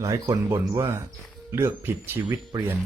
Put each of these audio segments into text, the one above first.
หลายคนบ่นว่าเลือกผิดชีวิตเปลี่ยน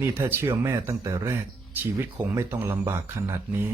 นี่ถ้าเชื่อแม่ตั้งแต่แรก ชีวิตคงไม่ต้องลำบากขนาดนี้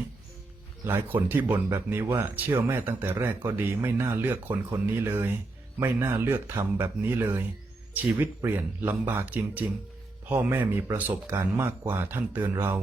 หลายคนที่บ่นแบบนี้ว่าเชื่อแม่ตั้งแต่แรกก็ดี ไม่น่าเลือกคนคนนี้เลย ไม่น่าเลือกทำแบบนี้เลย ชีวิตเปลี่ยนลำบากจริง ๆ พ่อแม่มีประสบการณ์มากกว่าท่านเตือนเรา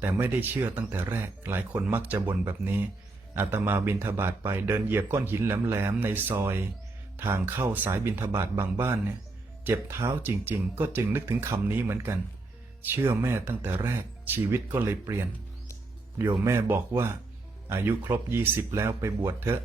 แต่ไม่ได้เชื่อตั้งแต่แรก หลายคนมักจะบ่นแบบนี้อาตมาบินทบาทไปเดินเหยียบก้อนหินแหลมๆในซอย ทางเข้าสายบินทบาทบางบ้านเนี่ยเจ็บเท้าจริง ๆ ก็จึงนึกถึงคำนี้เหมือนกัน เชื่อแม่ตั้งแต่แรกชีวิตก็เลยเปลี่ยนโยมแม่บอกว่า อายุครบ 20 แล้วไปบวชเถอะ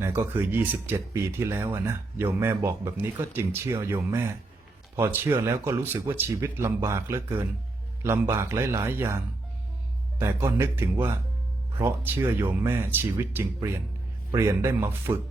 นะก็คือ 27 ปีที่แล้วอะนะโยมแม่บอกแบบนี้ก็จึงเชื่อโยมแม่ พอเชื่อแล้วก็รู้สึกว่าชีวิตลำบากเหลือเกินลำบากหลาย ๆ อย่าง แต่ก็นึกถึงว่า เพราะเชื่อโยมแม่ชีวิตจึงเปลี่ยน เปลี่ยนได้มาฝึก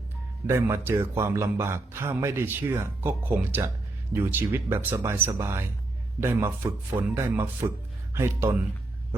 ได้มาเจอความลำบากถ้าไม่ได้เชื่อก็คงจะอยู่ชีวิตแบบสบายๆ ได้มาฝึกฝนได้มาฝึก ให้ตน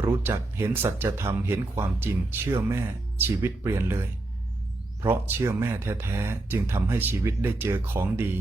รู้จักเห็นสัจธรรมเห็นความจริง เชื่อแม่ชีวิตเปลี่ยนเลย เพราะเชื่อแม่แท้ๆ จึงทำให้ชีวิตได้เจอของดี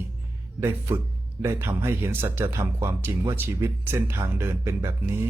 ได้ฝึกได้ทำให้เห็นสัจธรรมความจริงว่าชีวิตเส้นทางเดินเป็นแบบนี้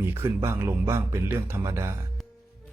มีขึ้นบ้างลงบ้างเป็นเรื่องธรรมดา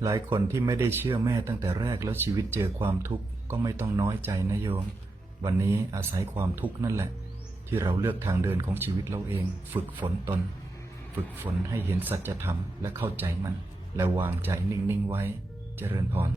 หลายคนที่ไม่ได้เชื่อแม่ตั้งแต่แรกแล้วชีวิตเจอความทุกข์ก็ไม่ต้องน้อยใจนะโยม วันนี้อาศัยความทุกข์นั่นแหละ ที่เราเลือกทางเดินของชีวิตเราเอง ฝึกฝนตน ฝึกฝนให้เห็นสัจธรรมและเข้าใจมัน และวางใจนิ่งๆไว้ เจริญพร